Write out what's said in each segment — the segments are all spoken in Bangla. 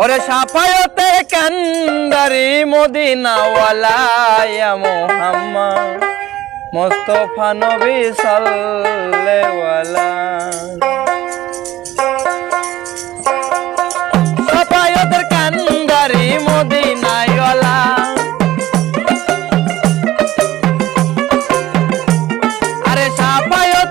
ওরে সাফায়তে কান্দারি মদিনাওয়ালা মোহাম্মা মোস্তফা নবী সাল্লাল্লাহু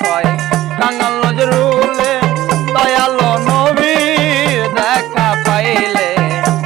কয় কাঙাল নজরুলে দয়ালো নবীর দেখা পাইলে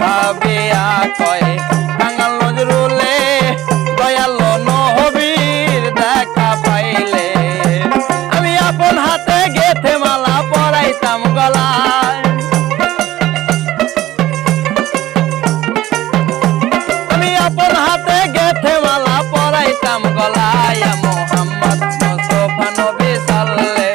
ভাবিয়া কয়